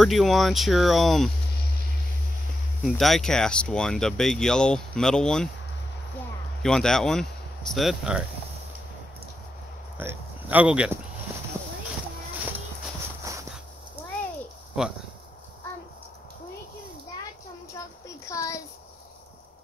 or do you want your um die-cast one, the big yellow metal one? Yeah. You want that one instead? All right. All right. I'll go get it. Wait, Daddy. Wait. What? Um, we use that dump truck because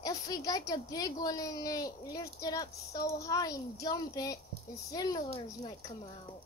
if we get the big one and they lift it up so high and dump it, the similars might come out.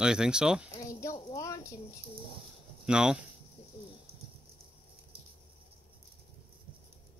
Oh, you think so? And I don't want him to. No.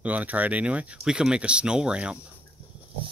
We want to try it anyway. We could make a snow ramp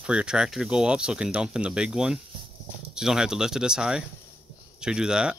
for your tractor to go up so it can dump in the big one. So you don't have to lift it as high. Should we do that?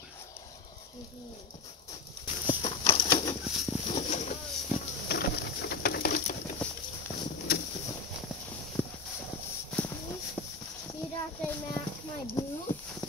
That they match my boots?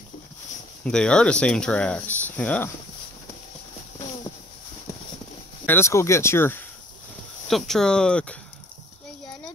They are the same tracks. Yeah. Let's go get your dump truck.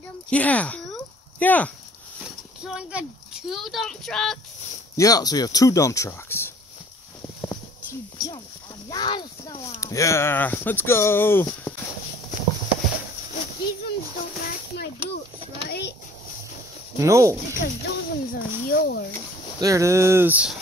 dump Yeah. too? Yeah. So I got two dump trucks Yeah, so you have two dump trucks. to dump a lot of snow out. Yeah, let's go. But these ones don't match my boots, right? No, Because those ones are yours. there it is.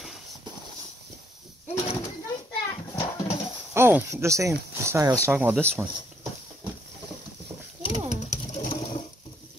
And there's a dump bag. Oh, just saying. Just I was talking about this one. Yeah.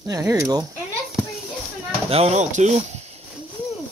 Yeah, here you go. And this one out. That one out too. Mhm.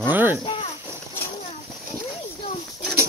All right. Back. I want three dump trucks.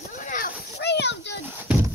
I want three of the.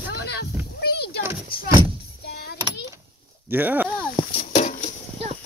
I want three dump trucks, Daddy. Yeah. Ugh. Dump.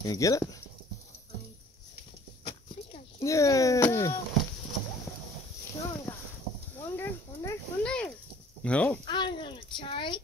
Can you get it? Yay. Wonder, wonder, wonder. No. I'm gonna take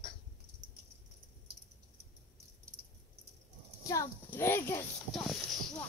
the biggest truck.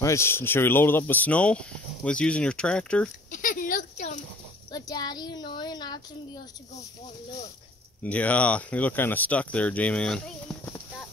All right. sh- Should we load it up with snow with using your tractor? look, dumb. But Daddy, you know you're not gonna be able to go for a look. Yeah, you look kind of stuck there, J-Man. I am stuck.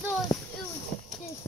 So it was this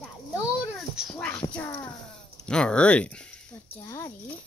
that loader tractor. All right. But Daddy,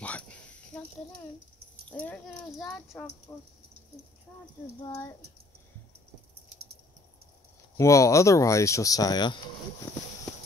What? jump it in. We're gonna use that truck for the tractor, but Well, otherwise, Josiah,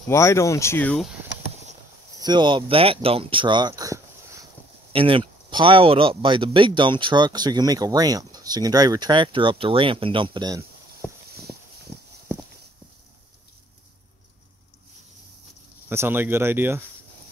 why don't you fill up that dump truck and then pile it up by the big dump truck so you can make a ramp. So you can drive your tractor up the ramp and dump it in. That sound like a good idea?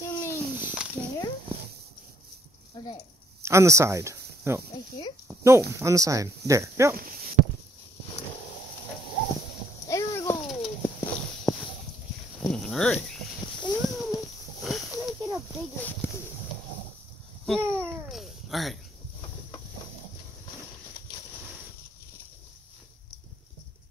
you mean there or there? On the side. Right here? No, on the side. There. Yep. There we go. Hmm, all right. And now let's make it a bigger tree. There. All right.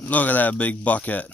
Look at big bucket.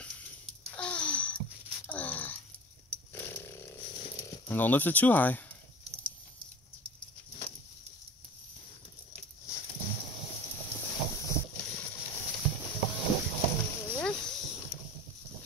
And don't lift it too high.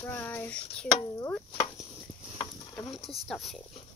Drive to dump the stuff in.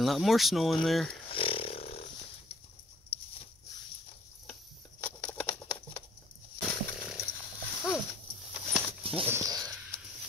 A lot more snow in there. Oh.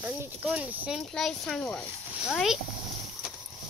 I need to go in the same place I was, right?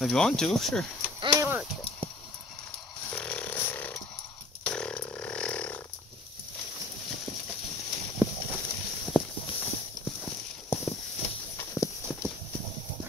If you want to, sure. I want to.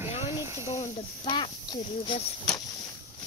Now I need to go in the back to do this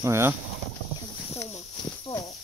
Oh yeah? Full.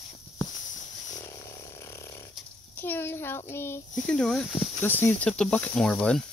Can you help me? You can do it. Just need to tip the bucket more, bud.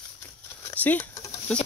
See? Just...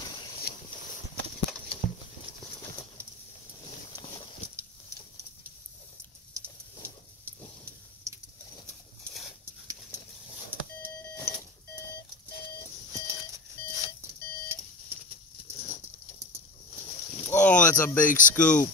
Oh, that's a big scoop.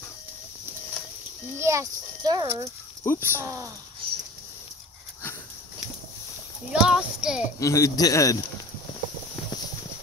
Yes. Oops. Oh. Lost it. We did.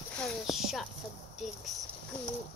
Because it shot a big scoop.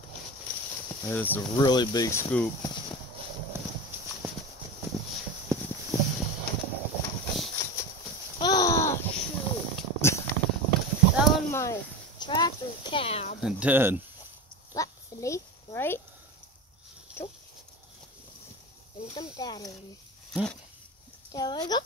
That is a really big scoop. Oh, shoot. that was my tractor cab. It did. Luckily, right? Go. And dump that in. Yep. There we go.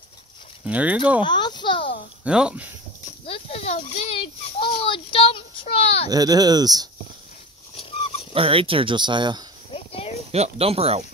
There you go. Also, Yep, this is a big old dump truck. it is. All right, right there, Josiah. Right there. Yep, dump her out.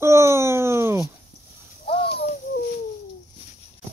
Oh! Oh.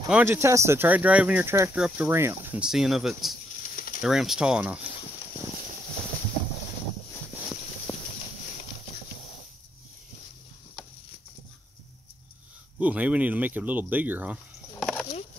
Why don't you test it? Try driving your tractor up the ramp and seeing if it's the ramp's tall enough. Ooh, maybe we need to make it a little bigger, huh?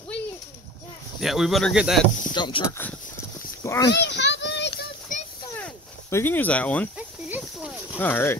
We need that. Yeah, we better get that dump truck. Go on. Wait, how about I do this one? We can use that one. Let's do this one. All right.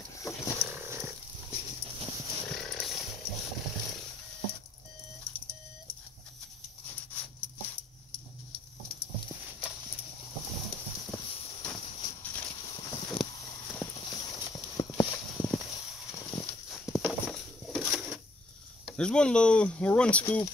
There's one low or one scoop.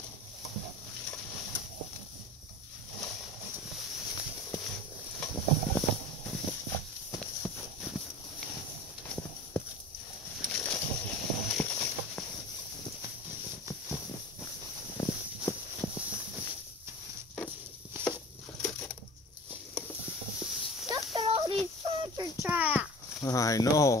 Look at all these tractor tracks. I know.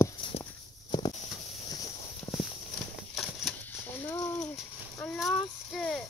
Oh no, I lost it.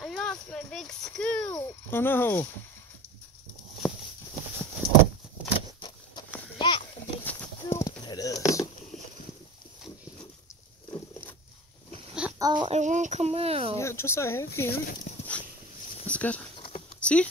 I lost my big scoop. Oh no. That's a big scoop. It is. Oh, it won't come out. Yeah, Josiah, it can. That's good. See?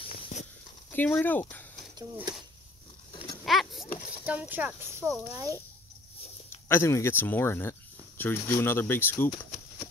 Came right out. That's dump truck's full, right? I think we get some more in it. Should we do another big scoop?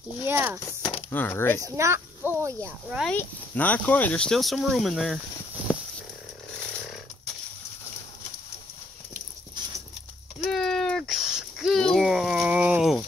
Yes. All right. It's not full yet, right? Not quite. There's still some room in there. Big scoop. Whoa.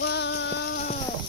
Wow.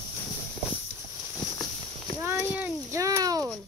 Ryan down.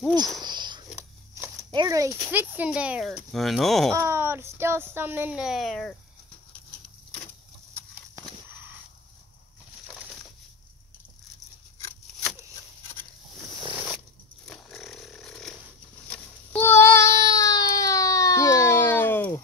Woo. Barely fits in there. I know. Oh, there's still some in there. Whoa! Whoa.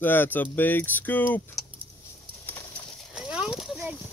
That's a big scoop. Know let's.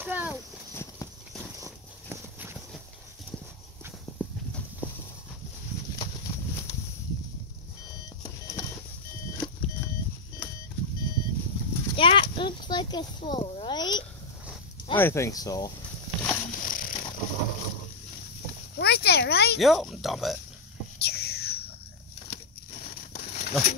That looks like a full, right? I think so. Right there, right? Yep. Dump it.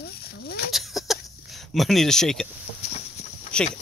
Might need to shake it. Shake it.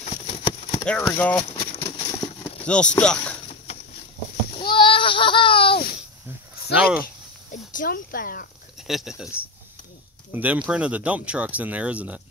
There we go. Still stuck. Whoa! It's Now like a jump out. it is. And the imprint of the dump truck's in there, isn't it?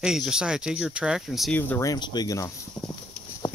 Hey, Josiah, take your tractor and see if the ramp's big enough.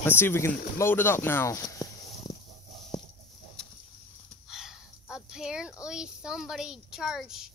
Let's see if we can load it up now. Apparently, somebody charged,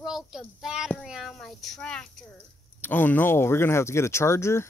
broke the battery on my tractor. Oh no, we're gonna have to get a charger.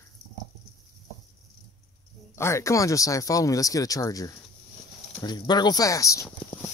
All right, come on, Josiah, follow me. Let's get a charger. Ready? Better go fast.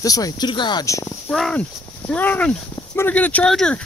This way to the garage. Run, run! Better get a charger.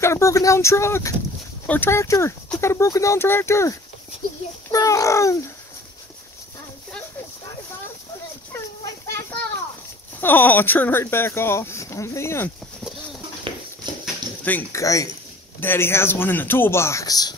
Got a broken down truck or tractor. We got a broken down tractor. Run! I'm trying to start off, but it turned right back off. Oh, turn right back off. Oh man think I, Daddy has one in the toolbox.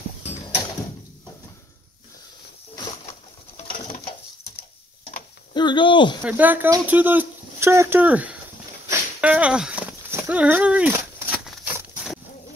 Here we go. I back out to the tractor. Ah, hurry.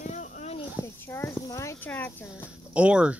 Now I need to charge my tractor. Or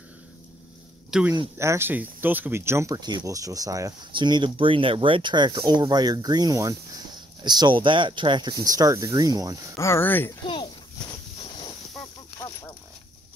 actually, those could be jumper cables, Josiah. So you need to bring that red tractor over by your green one so that tractor can start the green one. All right.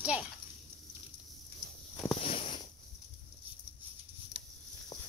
Okay.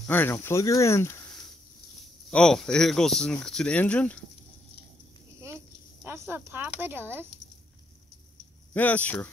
All right, now plug her in. Oh, it goes into the engine? Mm-hmm. That's what Papa does. Yeah, that's true.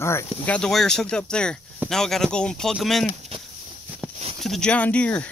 All right, we got the wires hooked up there. Now I got to go and plug them in to the John Deere.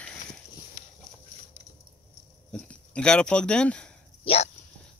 You got it plugged in? Yep.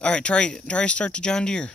All right, try try start the John Deere.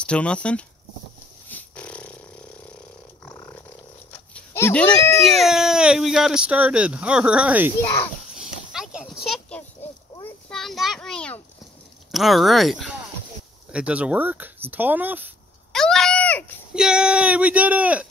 Still nothing? it We did worked! it! Yay! We got it started. All right. Yes. I can check if it works on that ramp. All right. It does it work? Is it tall enough? It works! Yay! We did it.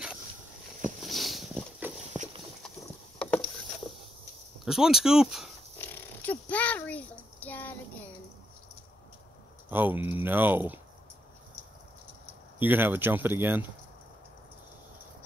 There's one scoop. The batteries are dead again. Oh no. You gonna have to jump it again?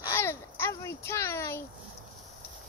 How does every time I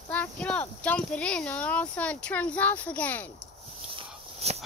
back it up, dump it in, and all of a sudden it turns off again?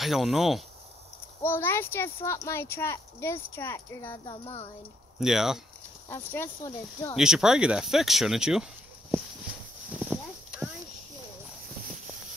I don't know. Well, that's just what my track, this tractor does on mine. Yeah. That's just what it does. You should probably get that fixed, shouldn't you? Yes, I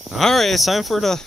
should. All right, it's time for the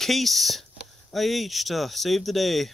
Case IH to save the day.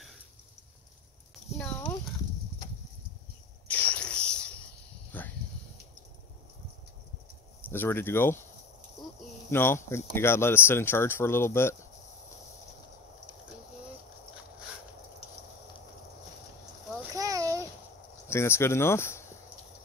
No. Is it ready to go? Mm-mm. No, you gotta let it sit in charge for a little bit. Mhm. Okay. Think that's good enough?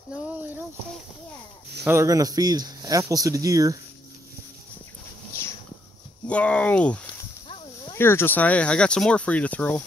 No, I don't think yet. Now they're gonna feed apples to the deer. Whoa! That was right. Here, Josiah, I got some more for you to throw. All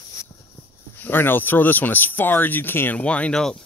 right, now throw this one as far as you can. Wind up.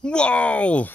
Whoa!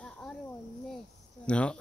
That other one missed. right? No.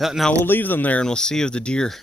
Yeah, now we'll leave them there and we'll see if the deer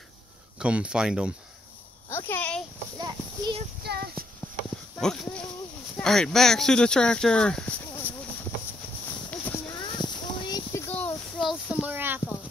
come find them. Okay. Let's see if the. green All right, back to the tractor. If not, we need to go and throw some more apples.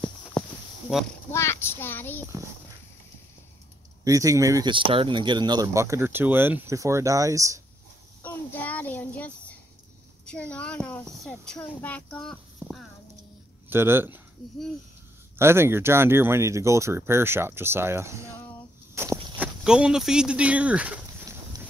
Well- Watch, Daddy. Do you think maybe we could start and then get another bucket or two in before it dies? Um, Daddy, and just turn on or turn back on. Did it? Mm-hmm. I think your John Deere might need to go to repair shop, Josiah. No. Go in to feed the deer.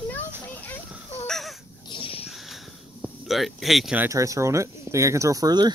No, my apple. All right, hey, can I try throwing it? Think I can throw further?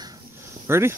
Ready?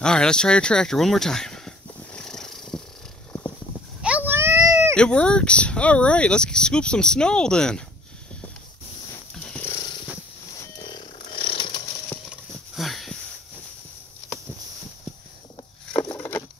All right, let's try your tractor one more time. It worked! It works. All right, let's scoop some snow then.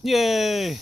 Yay!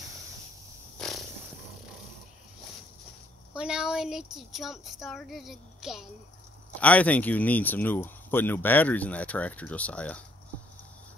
Well, now I need to jump start it again. I think you need some new, put new batteries in that tractor, Josiah.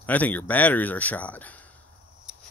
I think your batteries are shot.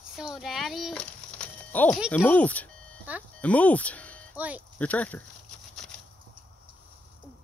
So, Daddy, Oh, it them. moved. Huh? It moved. wait, Your tractor.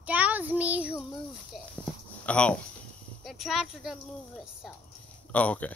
that was me who moved it. Oh. The tractor didn't move itself. Oh, okay.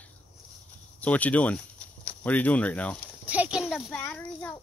So what you doing? What are you doing right now? Taking the batteries out.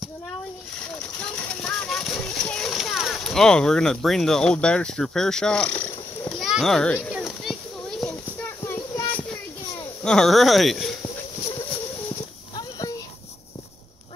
So now we need to dump them out at the repair shop. Oh, we're gonna bring the old batteries to the repair shop. Yeah, All right. we can fix so we can start my tractor again. All right. My,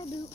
my boot.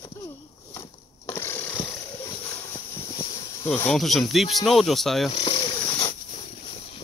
Oh, going through some deep snow, Josiah.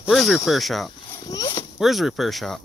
Where's the repair shop? Hmm? Where's the repair shop?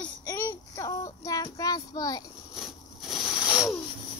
It's in the, that grass, but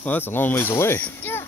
Well, that's a long ways away. duck.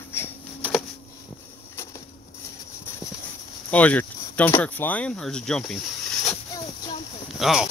Oh, is your dump truck flying or is it jumping? It jumping. Oh.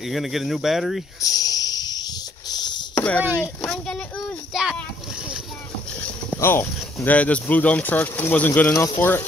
You're gonna get a new battery. Battery. Wait, I'm gonna use that. Oh, that this blue dump truck wasn't good enough for it.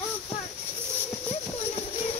Oh, Park. This one over here.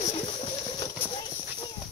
Right here.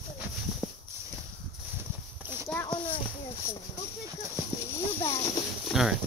Is that one right here for me? Go pick up the new battery. All right.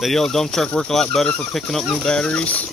That yellow dump truck work a lot better for picking up new batteries.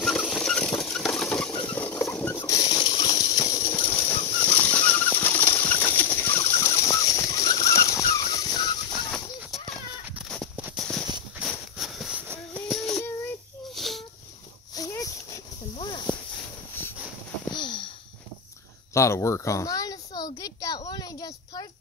A lot of work, huh? Might as well get that one I just parked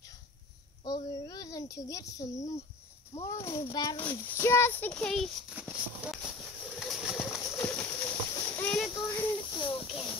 over here and to get some new, more new batteries just in case. And it goes in the snow again.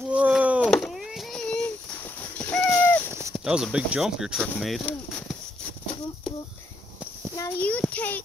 Whoa! Here it is. That was a big jump your truck made. Now you take.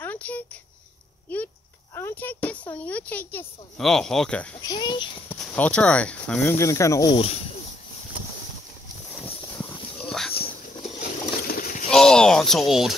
I'll take. You. I'll take this one. You take this one. Oh, okay. Okay. I'll try. I'm getting kind of old. Oh, it's so old.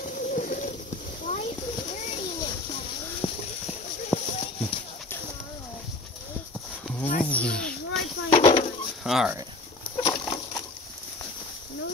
Why are you carrying it, Dad? We're gonna wait till tomorrow. My key is right by mine. All right. No,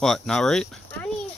What? Not right? I need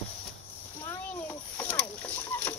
mine is right.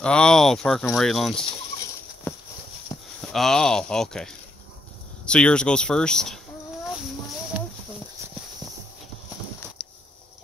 Oh, parking rate loans. Oh, okay. So yours goes first? Uh, goes first.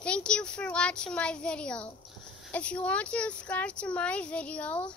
Thank you for watching my video. If you want to subscribe to my video,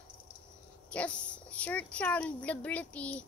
just search on the Blippy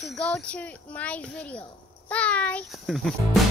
to go to my video. Bye.